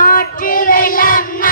ஆற்று வெள்ளம்